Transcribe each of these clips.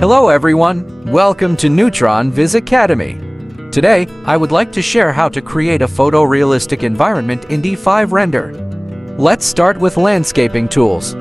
Hello everyone, welcome to Neutron Viz Academy. Today, I would like to share how to create a photorealistic environment in D5 Render. Let's start with landscaping tools.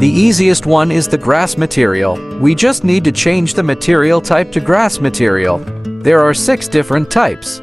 The easiest one is the grass material. We just need to change the material type to grass material. There are six different types.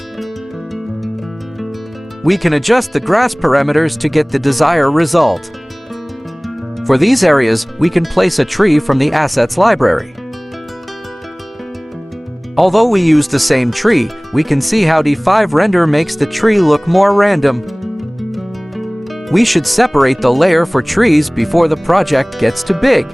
We can adjust the grass parameters to get the desired result. For these areas, we can place a tree from the Assets library. Although we use the same tree, we can see how D5 Render makes the tree look more random. We should separate the layer for trees before the project gets too big.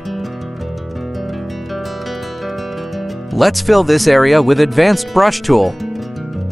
Let's fill this area with Advanced Brush Tool.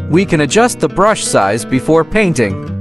We can adjust the brush size before painting.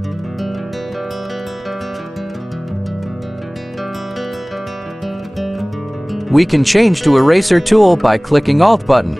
We can change to Eraser tool by clicking Alt button.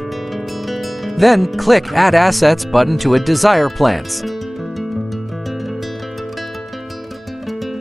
Then click Add Assets button to a desired plants.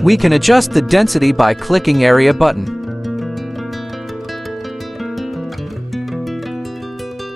We can adjust the density by clicking Area button.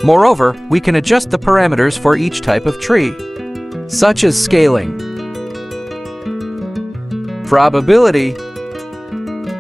Moreover, we can adjust the parameters for each type of tree, such as scaling, probability.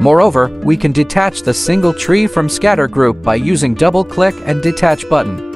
Moreover, we can detach the single tree from scatter group by using double click and detach button.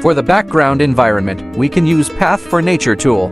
For the background environment, we can use Path for Nature tool.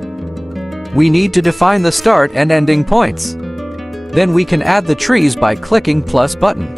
We need to define the start and ending points. Then we can add the trees by clicking plus button.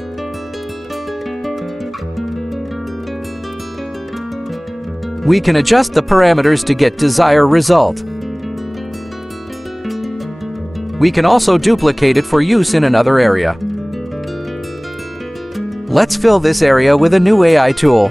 We can adjust the parameters to get desired result. We can also duplicate it for use in another area. Let's fill this area with a new AI tool.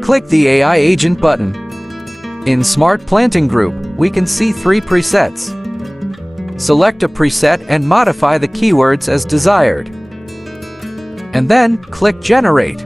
Click the AI Agent button. In Smart Planting Group, we can see three presets. Select a preset and modify the keywords as desired. And then click Generate.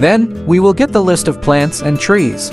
Then we will get the list of plants and trees.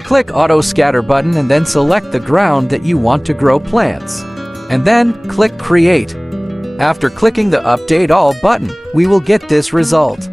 Click Auto Scatter button and then select the ground that you want to grow plants. And then click Create. After clicking the Update All button, we will get this result.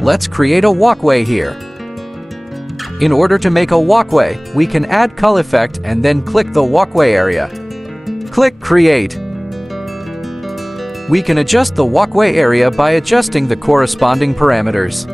Let's create a walkway here. In order to make a walkway, we can add Cull Effect and then click the walkway area. Click Create. We can adjust the walkway area by adjusting the corresponding parameters.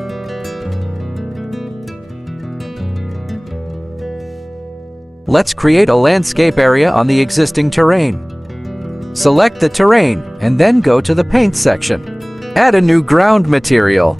Let's create a landscape area on the existing terrain. Select the terrain and then go to the Paint section. Add a new ground material.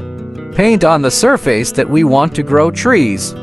Paint on the surface that we want to grow trees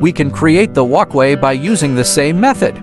we can create the walkway by using the same method.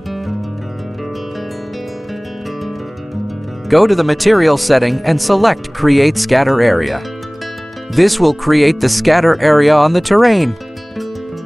Go to the Material setting and select Create Scatter Area. This will create the scatter area on the terrain.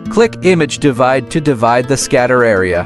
Click Image Divide to divide the scatter area.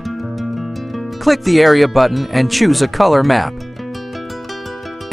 Click the Area button and choose a color map.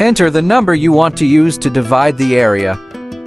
Enter the number you want to use to divide the area.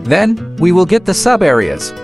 Then, we will get the sub-areas.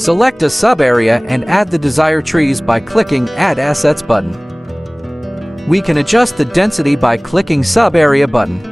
Select a sub-area and add the desired trees by clicking Add Assets button. We can adjust the density by clicking Sub-Area button.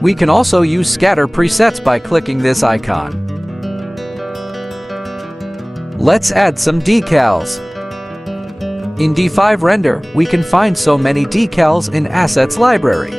We can also use scatter presets by clicking this icon. Let's add some decals. In D5 Render, we can find so many decals in Assets Library.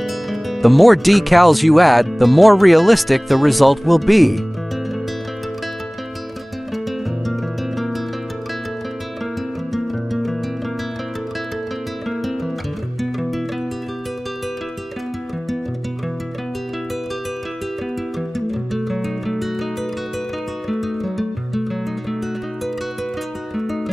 The more decals you add, the more realistic the result will be.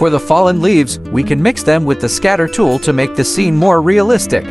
For the fallen leaves, we can mix them with the scatter tool to make the scene more realistic.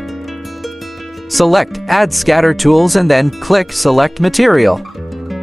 Select Add Scatter Tools and then click Select Material.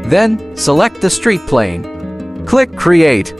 Then, select the street plane. Click Create.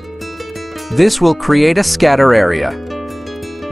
This will create a scatter area.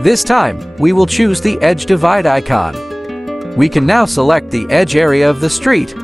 This time, we will choose the Edge Divide icon. We can now select the edge area of the street.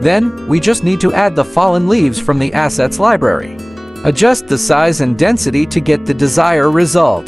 Then, we just need to add the fallen leaves from the assets library. Adjust the size and density to get the desired result.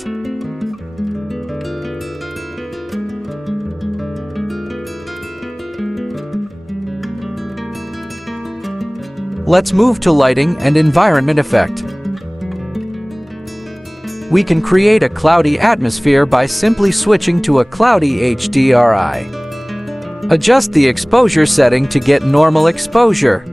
Let's move to lighting and environment effect. We can create a cloudy atmosphere by simply switching to a cloudy HDRI. Adjust the exposure setting to get normal exposure.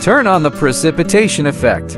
Turn on the precipitation effect.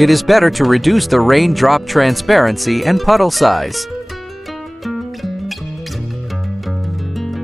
It is better to reduce the raindrop transparency and puddle size.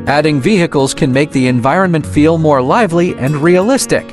Adding vehicles can make the environment feel more lively and realistic.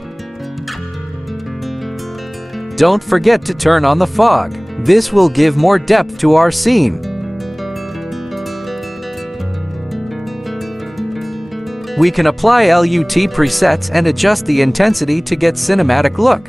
Don't forget to turn on the fog. This will give more depth to our scene. We can apply LUT presets and adjust the intensity to get cinematic look.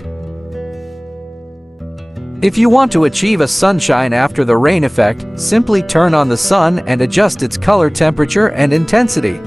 If you want to achieve a sunshine after the rain effect, simply turn on the sun and adjust its color temperature and intensity.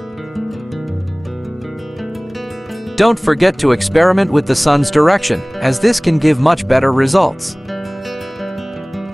Don't forget to experiment with the sun's direction, as this can give much better results.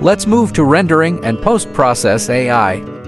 Let's move to rendering and post-process AI.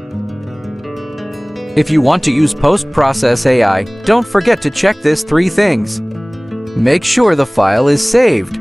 If you want to use post-process AI, don't forget to check this three things. Make sure the file is saved.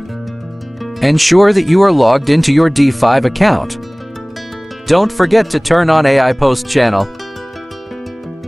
Ensure that you are logged into your D5 account. Don't forget to turn on AI Post channel.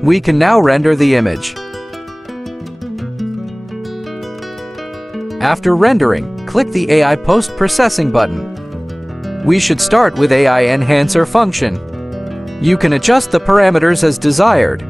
We can now render the image. After rendering, click the AI Post Processing button. We should start with AI Enhancer function. You can adjust the parameters as desired,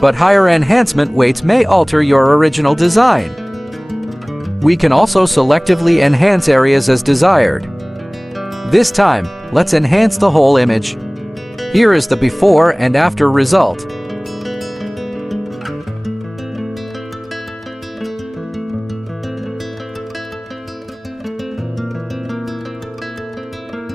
but higher enhancement weights may alter your original design. We can also selectively enhance areas as desired. This time, let's enhance the whole image. Here is the before and after result.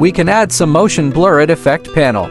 We can add some motion blur at Effect panel.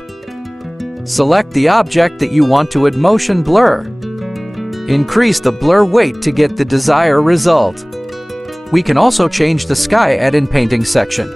Select the object that you want to add motion blur. Increase the blur weight to get the desired result. We can also change the sky add in painting section.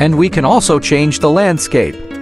And we can also change the landscape.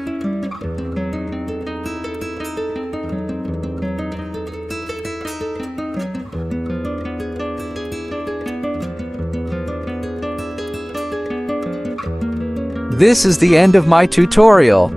This is the end of my tutorial.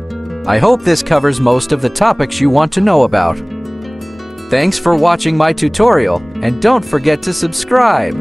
I hope this covers most of the topics you want to know about. Thanks for watching my tutorial, and don't forget to subscribe.